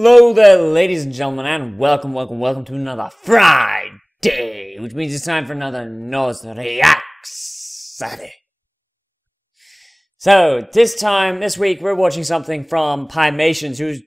Hello there, ladies and gentlemen, and welcome, welcome, welcome to another Friday, which means it's time for another Nozz Reacts Saturday. So, this time, this week, we're watching something from Piemations, who's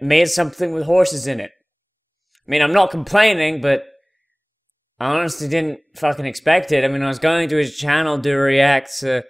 made something with horses in it. I mean, I'm not complaining, but I honestly didn't fucking expect it. I mean, I was going to his channel to react to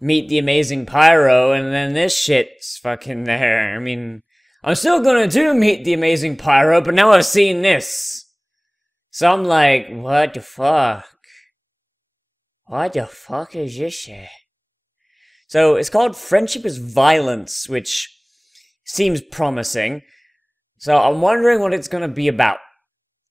Meet the Amazing Pyro, and then this shit's fucking there. I mean, I'm still gonna do Meet the Amazing Pyro, but now I've seen this. So I'm like, what the fuck? What the fuck is this shit? So it's called Friendship is Violence, which seems promising. So I'm wondering what it's gonna be about.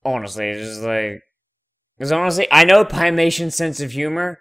Honestly, it's just like... Because honestly, I know Piemation's sense of humor,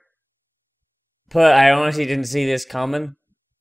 but I honestly didn't see this coming.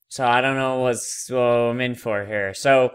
So I don't know what's what I'm in for here. So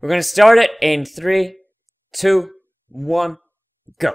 we're gonna start it in three, two, one, go.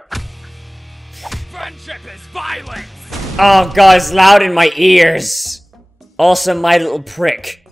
Friendship is violence. Oh god, it's loud in my ears. Also, my little prick.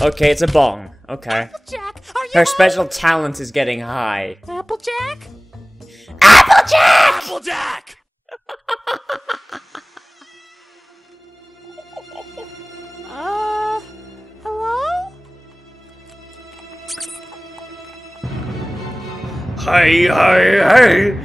Okay, it's a bong. Okay. Applejack, are you Her special talent is getting high. Applejack? Applejack! Applejack. Hey, hey, hey!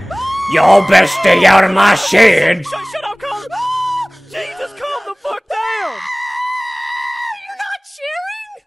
Y'all best stay out of my shed! Shut, shut up, calm. Jesus, calm the fuck down. You're not cheering?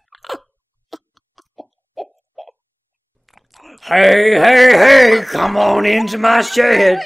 Hey, hey, hey! Come on into my shed!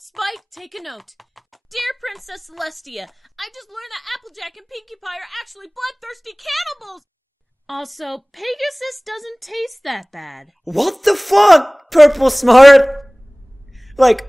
Spike, take a note. Dear Princess Celestia, I just learned that Applejack and Pinkie Pie are actually bloodthirsty cannibals! Also, Pegasus doesn't taste that bad. What the fuck, Purple Smart? Like,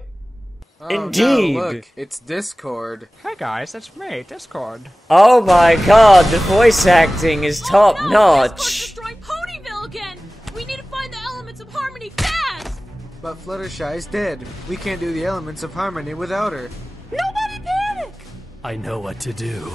Oh, Indeed. No, look, it's Discord. Hey guys, that's me, Discord. oh my god, the voice acting is oh, top oh, no, notch. Discord's destroying Ponyville again! We need to find the elements of harmony fast! But Fluttershy is dead. We can't do the elements of harmony without her. Nobody panic! I know what to do.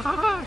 Ah,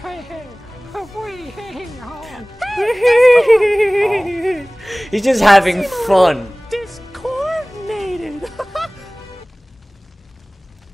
He's just having fun. Discoordinated!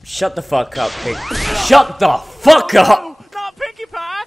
Shut the fuck up, pig. Shut the fuck up! Not Pinkie Pie.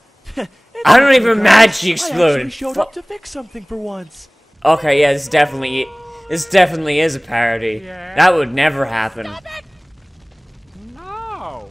I don't even match she I exploded. showed Fu- up to fix something for once. okay, yeah, this definitely, this definitely is a parody. Yeah. That would never happen. No.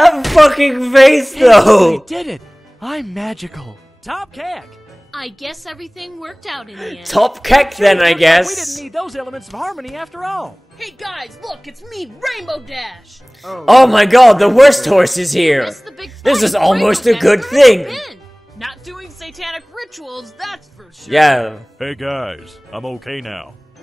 That fucking face, I though. did it. I'm magical. Top Cack. I guess everything worked out in the end. Top keck, then I guess. We didn't need those elements of harmony after all. Hey guys, look, it's me, Rainbow Dash! Oh, Oh my god, the worst horse is here. That's the big This is almost Rainbow a good Dash, where have you thing. Not doing satanic rituals, that's for sure. Yeah. Hey guys, I'm okay now.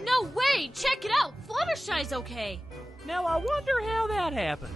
No way! Check it out! Fluttershy's okay! Now I wonder how that happened.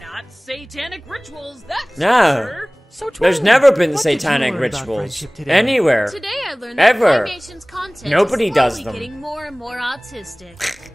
Not satanic rituals, that's No. for sure! So There's Twilight, never been what did you satanic learn about rituals friendship today? anywhere. Today I learned that Ever. Piemation's content Nobody is does slowly them. getting more and more autistic.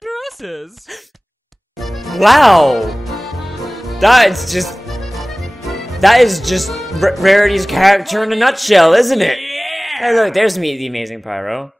Dresses. Wow. That is just. That is just R- Rarity's character in a nutshell, isn't it? Hey, look, there's me, the amazing Pyro.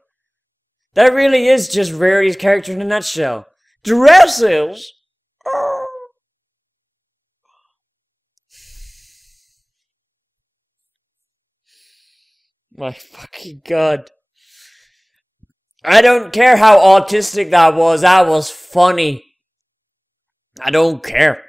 That really is just Rarity's character in a nutshell. Dresses. My fucking god. I don't care how autistic that was. That was funny. I don't care.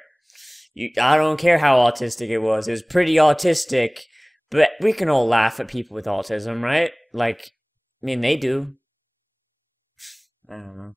You, I don't care how autistic it was. It was pretty autistic, but we can all laugh at people with autism, right? Like, I mean, they do. I don't know.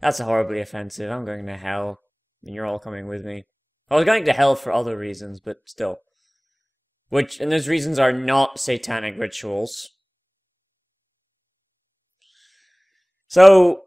That's horribly offensive. I'm going to hell, and you're all coming with me. I was going to hell for other reasons, but still. Which, and those reasons are not satanic rituals. So,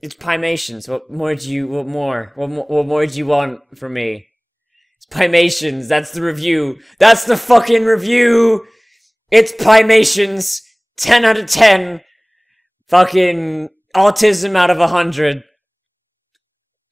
it's Piemations. What more do you, what more? What more, what more do you want from me? It's Piemations. That's the review. That's the fucking review! It's Piemations. 10 out of 10. Fucking autism out of 100.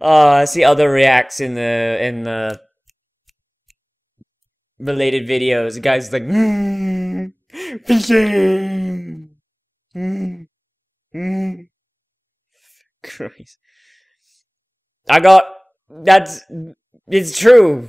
uh, I see other reacts in the in the related videos. The guy's like, mm, fishing. Mm, mm. Christ. I got that's it's true.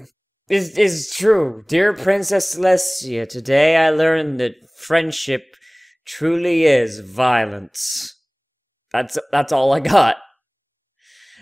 It's, it's true. Dear Princess Celestia, today I learned that friendship truly is violence. That's that's all I got.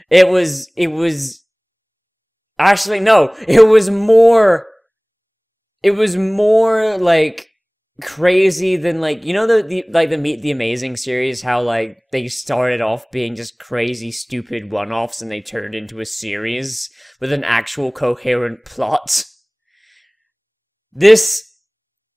It was it was actually no, it was more it was more like crazy than like you know the, the like the meet the amazing series how like they started off being just crazy stupid one-offs and they turned into a series with an actual coherent plot this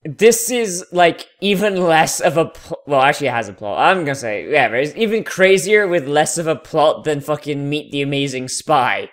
this is like even less of a well actually it has a plot i'm gonna say but it's even crazier with less of a plot than fucking meet the amazing spy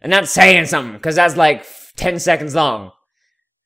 and that's saying something because that's like 10 seconds long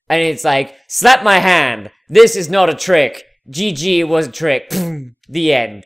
and it's like, slap my hand. This is not a trick. GG was a trick. the end.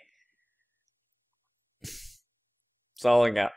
That's all I got.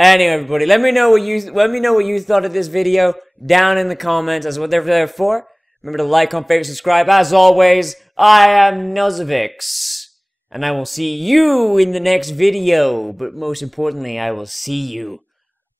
Anyway, everybody, let me know what you let me know what you thought of this video down in the comments. That's what they're there for. Remember to like, comment, favorite, subscribe. As always, I am Nozzivix. And I will see you in the next video. But most importantly, I will see you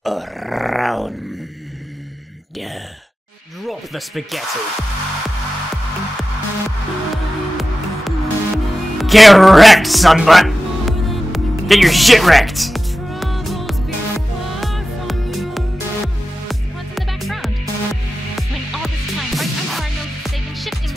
around. Drop the spaghetti. Get wrecked, sunbutt! Get your shit wrecked!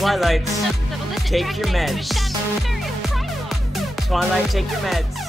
Twilight, substances of illicit take your meds. the shadows of various crime laws. Twilight, take your meds.